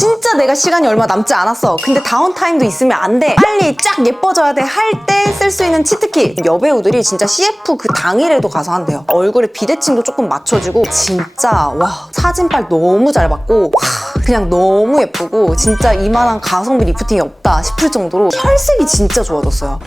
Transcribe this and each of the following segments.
진짜 내가 시간이 얼마 남지 않았어. 근데 다운타임도 있으면 안 돼. 빨리 쫙 예뻐져야 돼. 할 때 쓸 수 있는 치트키. 여배우들이 진짜 CF 그 당일에도 가서 한대요. 얼굴에 비대칭도 조금 맞춰주고 진짜 와 사진빨 너무 잘 받고 와, 그냥 너무 예쁘고 진짜 이만한 가성비 리프팅이 없다 싶을 정도로 혈색이 진짜 좋아졌어요.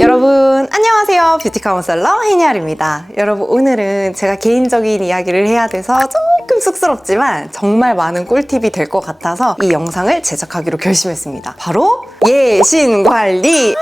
여러분 안녕하세요. 뷰티 카운셀러 해니알입니다. 여러분 오늘은 제가 개인적인 이야기를 해야 돼서 조금 쑥스럽지만 정말 많은 꿀팁이 될 것 같아서 이 영상을 제작하기로 결심했습니다. 바로 예신관리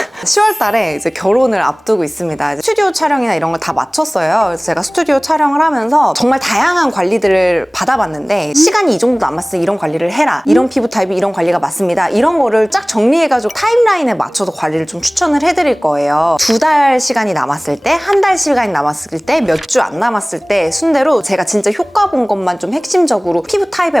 10월 달에 이제 결혼을 앞두고 있습니다. 스튜디오 촬영이나 이런 걸 다 마쳤어요. 그래서 제가 스튜디오 촬영을 하면서 정말 다양한 관리들을 받아봤는데 시간이 이 정도 남았으니 이런 관리를 해라. 이런 피부 타입이 이런 관리가 맞습니다. 이런 거를 쫙 정리해가지고 타임라인에 맞춰서 관리를 좀 추천을 해드릴 거예요. 두 달 시간이 남았을 때, 한 달 시간이 남았을 때, 몇 주 안 남았을 때 순대로 제가 진짜 효과 본 것만 좀 핵심적으로 피부 타입에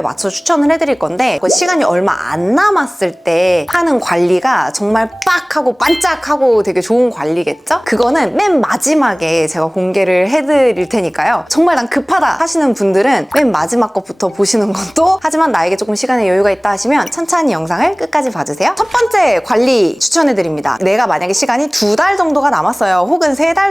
맞춰 추천을 해드릴 건데 그 시간이 얼마 안 남았을 때 하는 관리가 정말 빡 하고 반짝 하고 되게 좋은 관리겠죠? 그거는 맨 마지막에 제가 공개를 해드릴 테니까요. 정말 난 급하다 하시는 분들은 맨 마지막 것부터 보시는 것도 하지만 나에게 조금 시간의 여유가 있다 하시면 천천히 영상을 끝까지 봐주세요. 첫 번째 관리 추천해드립니다. 내가 만약에 시간이 두 달 정도가 남았어요. 혹은 세 달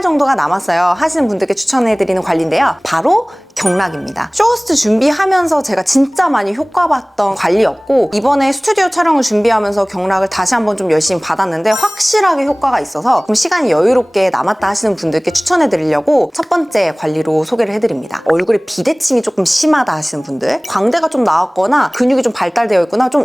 정도가 남았어요. 하시는 분들께 추천해드리는 관리인데요. 바로 경락입니다. 쇼호스트 준비하면서 제가 진짜 많이 효과봤던 관리였고 이번에 스튜디오 촬영을 준비하면서 경락을 다시 한번 좀 열심히 받았는데 확실하게 효과가 있어서 좀 시간이 여유롭게 남았다 하시는 분들께 추천해드리려고 첫 번째 관리로 소개를 해드립니다. 얼굴에 비대칭이 조금 심하다 하시는 분들 광대가 좀 나왔거나 근육이 좀 발달되어 있거나 좀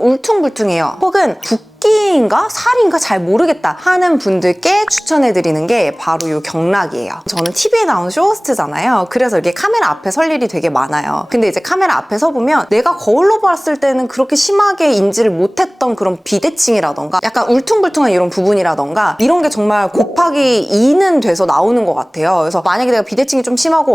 울퉁불퉁해요. 혹은 붓 끼인가 살인가 잘 모르겠다 하는 분들께 추천해드리는 게 바로 이 경락이에요. 저는 TV에 나오는 쇼호스트잖아요. 그래서 이렇게 카메라 앞에 설 일이 되게 많아요. 근데 이제 카메라 앞에 서 보면 내가 거울로 봤을 때는 그렇게 심하게 인지를 못했던 그런 비대칭이라던가 약간 울퉁불퉁한 이런 부분이라던가 이런 게 정말 곱하기 2는 돼서 나오는 것 같아요. 그래서 만약에 내가 비대칭이 좀 심하고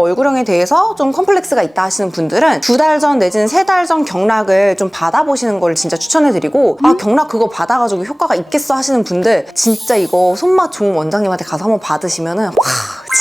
얼굴형에 대해서 좀 컴플렉스가 있다 하시는 분들은 두 달 전 내지는 세 달 전 경락을 좀 받아보시는 걸 진짜 추천해드리고 아 경락 그거 받아가지고 효과가 있겠어 하시는 분들 진짜 이거 손맛 좋은 원장님한테 가서 한번 받으시면은 와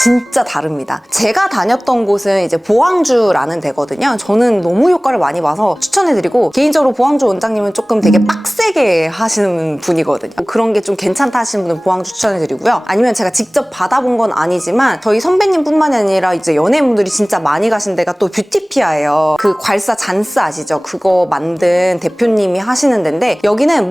진짜 다릅니다. 제가 다녔던 곳은 이제 보항주라는 데거든요. 저는 너무 효과를 많이 봐서 추천해드리고 개인적으로 보항주 원장님은 조금 되게 빡세게 하시는 분이거든요. 그런 게 좀 괜찮다 하시는 분은 보항주 추천해드리고요. 아니면 제가 직접 받아본 건 아니지만 저희 선배님뿐만이 아니라 이제 연예인분들이 진짜 많이 가신 데가 또 뷰티피아예요. 그 괄사 잔스 아시죠? 그거 만든 대표님이 하시는 데인데 여기는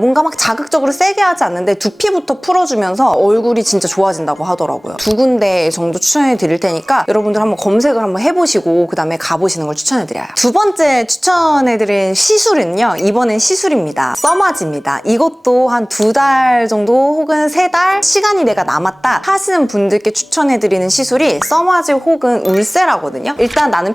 뭔가 막 자극적 으로 세게 하지 않는데 두피부터 풀어주면서 얼굴이 진짜 좋아진다고 하더라고요. 두 군데 정도 추천해 드릴 테니까 여러분들 한번 검색을 한번 해보시고 그 다음에 가보시는 걸 추천해 드려요. 두 번째 추천해 드릴 시술은요. 이번엔 시술입니다. 써마지입니다. 이것도 한 두 달 정도 혹은 세 달 시간이 내가 남았다 하시는 분들께 추천해 드리는 시술이 써마지 혹은 울세라거든요. 일단 나는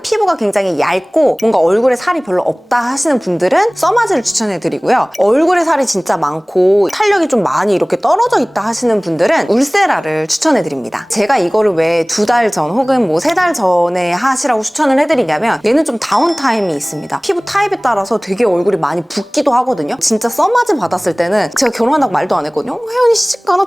피부가 굉장히 얇고 뭔가 얼굴에 살이 별로 없다 하시는 분들은 써마지를 추천해 드리고요. 얼굴에 살이 진짜 많고 탄력이 좀 많이 이렇게 떨어져 있다 하시는 분들은 울세라를 추천해 드립니다. 제가 이거를 왜 두 달 전 혹은 뭐 세 달 전에 하시라고 추천을 해드리냐면 얘는 좀 다운타임이 있습니다. 피부 타입에 따라서 되게 얼굴이 많이 붓기도 하거든요. 진짜 써마지 받았을 때는 제가 결혼한다고 말도 안 했거든요. 어, 혜연이 시집가나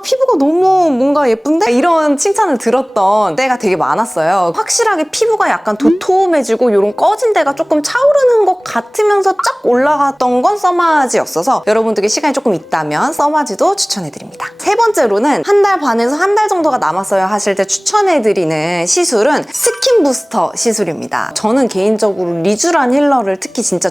피부가 너무 뭔가 예쁜데? 이런 칭찬을 들었던 때가 되게 많았어요. 확실하게 피부가 약간 도톰해지고 이런 꺼진 데가 조금 차오르는 것 같으면서 쫙 올라갔던 건 써마지였어서 여러분들께 시간이 조금 있다면 써마지도 추천해드립니다. 세 번째로는 한 달 반에서 한 달 정도가 남았어요 하실 때 추천해드리는 시술은 스킨 부스터 시술입니다. 저는 개인적으로 리쥬란 힐러를 특히 진짜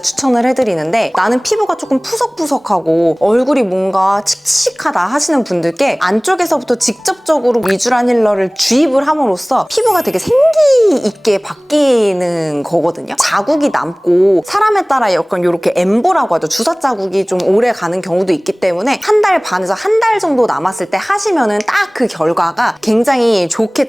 추천을 해드리는데 나는 피부가 조금 푸석푸석하고 얼굴이 뭔가 칙칙하다 하시는 분들께 안쪽에서부터 직접적으로 리쥬란 힐러를 주입을 함으로써 피부가 되게 생기 있게 바뀌는 거거든요. 자국이 남고 사람에 따라 약간 이렇게 엠보라고 하죠. 주사 자국이 좀 오래 가는 경우도 있기 때문에 한 달 반에서 한 달 정도 남았 을 때 하시면은 딱 그 결과가 굉장히 좋게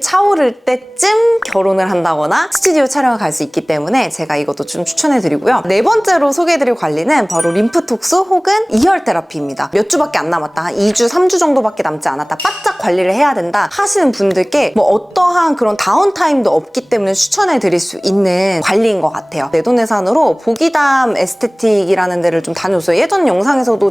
차오를 때쯤 결혼을 한다거나 스튜디오 촬영을 갈 수 있기 때문에 제가 이것도 좀 추천해 드리고요. 네 번째로 소개해 드릴 관리는 바로 림프톡스 혹은 이혈 2열 테라피입니다. 몇 주밖에 안 남았다. 한 2주, 3주 정도밖에 남지 않았다. 바짝 관리를 해야 된다 하시는 분들께 뭐 어떠한 그런 다운타임도 없기 때문에 추천해 드릴 수 있는 관리인 것 같아요. 내돈내산으로 보기담 에스테틱이라는 데를 좀 다녀왔어요. 예전 영상에서도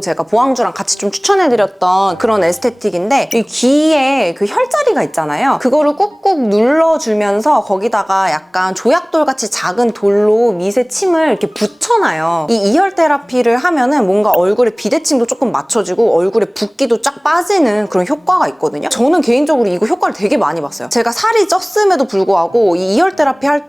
제가 보항주랑 같이 좀 추천해 드렸던 그런 에스테틱 인데 이 귀에 그 혈자리가 있잖아요. 그거를 꾹꾹 눌러주면서 거기다가 약간 조약돌 같이 작은 돌로 미세 침을 이렇게 붙여놔요. 이 이혈 테라피를 하면은 뭔가 얼굴에 비대칭도 조금 맞춰지고 얼굴에 붓기도 쫙 빠지는 그런 효과가 있거든요. 저는 개인적으로 이거 효과를 되게 많이 봤어요. 제가 살이 쪘음에도 불구하고 이 이혈 테라피 할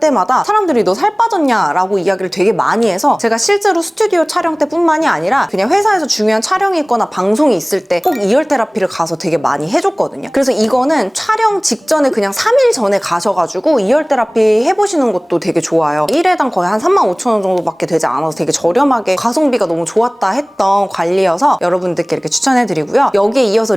때마다 사람들이 너 살 빠졌냐 라고 이야기를 되게 많이 해서 제가 실제로 스튜디오 촬영 때뿐만이 아니라 그냥 회사에서 중요한 촬영이 있거나 방송이 있을 때 꼭 이혈 테라피를 가서 되게 많이 해줬거든요. 그래서 이거는 촬영 직전에 그냥 3일 전에 가셔가지고 이혈 테라피 해보시는 것도 되게 좋아요. 1회당 거의 한 3만 5천 원 정도밖에 되지 않아서 되게 저렴하게 가성비가 너무 좋았다 했던 관리여서 여러분들께 이렇게 추천해드리고요. 여기에 이어서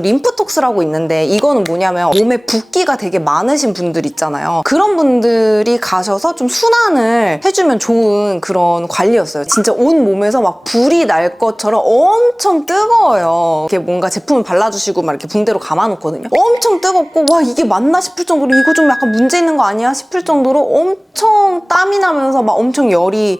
림프톡스라고 있는데 이거는 뭐냐면 몸에 붓기가 되게 많으신 분들 있잖아요. 그런 분들이 가셔서 좀 순환을 해주면 좋은 그런 관리였어요. 진짜 온 몸에서 막 불이 날 것처럼 엄청 뜨거워요. 이렇게 뭔가 제품을 발라주시고 막 이렇게 붕대로 감아놓거든요. 엄청 뜨겁고 와 이게 맞나 싶을 정도로 이거 좀 약간 문제 있는 거 아니야 싶을 정도로 엄청 땀이 나면서 막 엄청 열이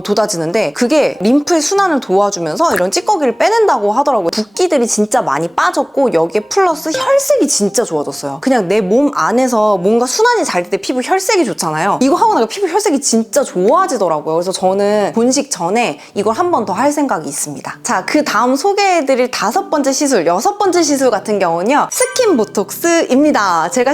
돋아지는데 그게 림프의 순환을 도와주면서 이런 찌꺼기를 빼낸다고 하더라고요. 붓기들이 진짜 많이 빠졌고 여기에 플러스 혈색이 진짜 좋아졌어요. 그냥 내 몸 안에서 뭔가 순환이 잘 될 때 피부 혈색이 좋잖아요. 이거 하고 나니까 피부 혈색이 진짜 좋아지더라고요. 그래서 저는 본식 전에 이걸 한 번 더 할 생각이 있습니다. 자, 그 다음 소개해드릴 다섯 번째 시술, 여섯 번째 시술 같은 경우는 요. 스킨 보톡스입니다. 제가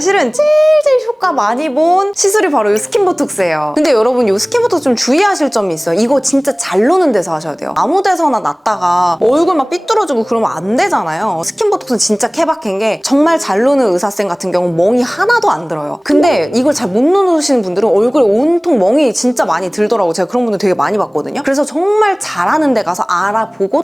실은 제일 제일 효과 많이 본 시술이 바로 이 스킨 보톡스예요. 근데 여러분 이 스킨 보톡스 좀 주의하실 점이 있어요. 이거 진짜 잘 노는 데서 하셔야 돼요. 아무 데서나 놨다가 얼굴 막 삐뚤어지고 그러면 안 되잖아요. 스킨 보톡스는 진짜 케바케인 게 정말 잘 노는 의사쌤 같은 경우 멍이 하나도 안 들어요. 근데 이걸 잘못 누르시는 분들은 얼굴에 온통 멍이 진짜 많이 들더라고요. 제가 그런 분들 되게 많이 봤거든요. 그래서 정말 잘하는 데 가서 알아보고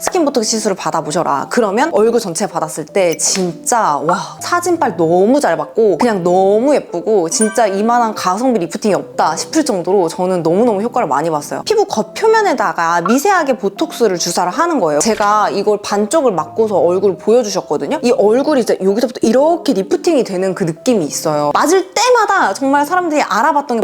스킨 보톡스 시술을 받아보셔라. 그러면 얼굴 전체 받았을 때 진짜 와 사진빨 너무 잘 받고 그냥 너무 예쁘고 진짜 이만한 가성비 리프팅이 없다 싶을 정도로 저는 너무너무 효과를 많이 봤어요. 피부 겉표면에다가 미세하게 보톡스를 주사를 하는 거예요. 제가 이걸 반쪽을 맞고서 얼굴을 보여주셨거든요. 이 얼굴이 이제 여기서부터 이렇게 리프팅이 되는 그 느낌이 있어요. 맞을 때마다 정말 사람들이 알아봤던 게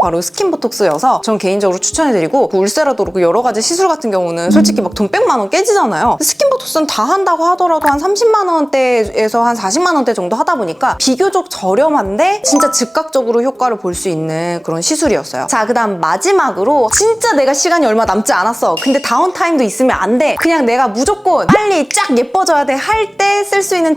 바로 스킨 보톡스여서 전 개인적으로 추천해드리고 그 울세라도 그렇고 여러 가지 시술 같은 경우는 솔직히 막 돈 100만 원 깨지잖아요. 스킨 보톡스는 다 한다고 하더라도 한 30만 원대에서 한 40만 원대 정도 하다 보니까 비교적 저렴한데 진짜 즉각적으로 효과를 볼 수 있는 그런 시술이었어요. 자, 그 다음 마지막으로 진짜 내가 시간이 얼마 남지 않았어. 근데 다운타임도 있으면 안 돼. 그냥 내가 무조건 빨리 쫙 예뻐져야 돼 할 때 쓸 수 있는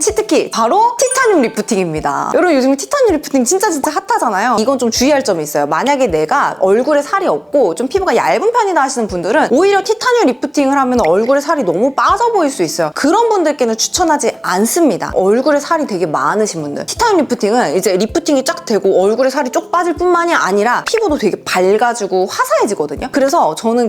치트키 바로 티타늄 리프팅입니다. 여러분 요즘 티타늄 리프팅 진짜 진짜 핫하잖아요. 이건 좀 주의할 점이 있어요. 만약에 내가 얼굴에 살이 없고 좀 피부가 얇은 편이다 하시는 분들은 오히려 티타늄 리프팅을 하면 얼굴에 살이 너무 빠져 보일 수 있어요. 그런 분들께는 추천하지 않습니다. 얼굴에 살이 되게 많으신 분들. 티타늄 리프팅은 이제 리프팅이 쫙 되고 얼굴에 살이 쪽 빠질 뿐만이 아니라 피부도 되게 밝아지고 화사해지거든요. 그래서 저는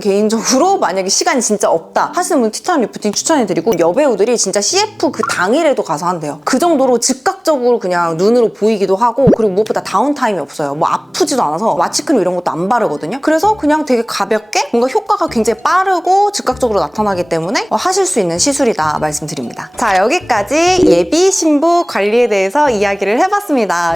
개인적으로 만약에 시간이 진짜 없다 하시는 분 티타늄 리프팅 추천해드리고 여배우들이 진짜 CF 그 당일에도 가서 한대요. 그 정도로 즉각적으로 그냥 눈으로 보이기도 하고 그리고 무엇보다 다운타임이 없어요. 뭐 아프지도 않아서 마취크림 이런 것도 안 바르거든요. 그래서 그냥 되게 가볍게 뭔가 효과가 굉장히 빠르고 즉각적으로 나타나기 때문에 어, 하실 수 있는 시술이다 말씀드립니다. 자 여기까지 예비 신부 관리에 대해서 이야기를 해봤습니다.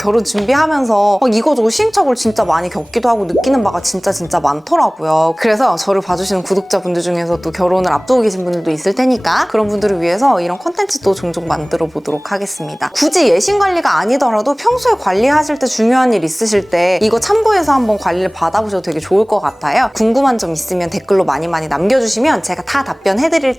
결혼 준비하면서 막 이거저거 시행착오를 진짜 많이 겪기도 하고 느끼는 바가 진짜 진짜 많더라고요. 그래서 저를 봐주시는 구독자분들 중에서도 결혼을 앞두고 계신 분들도 있을 테니까 그런 분들을 위해서 이런 컨텐츠도 종종 만들어 보도록 하겠습니다. 굳이 예신 관리가 아니더라도 평소에 관리하실 때 중요한 일 있으실 때 이거 참고해서 한번 관리를 받아보셔도 되게 좋을 것 같아요. 궁금한 점 있으면 댓글로 많이 많이 남겨주시면 제가 다 답변해드릴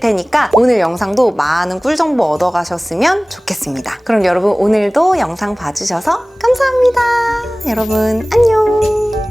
테니까 오늘 영상도 많은 꿀정보 얻어가셨으면 좋겠습니다. 그럼 여러분 오늘도 영상 봐주셔서 감사합니다. 여러분 안녕.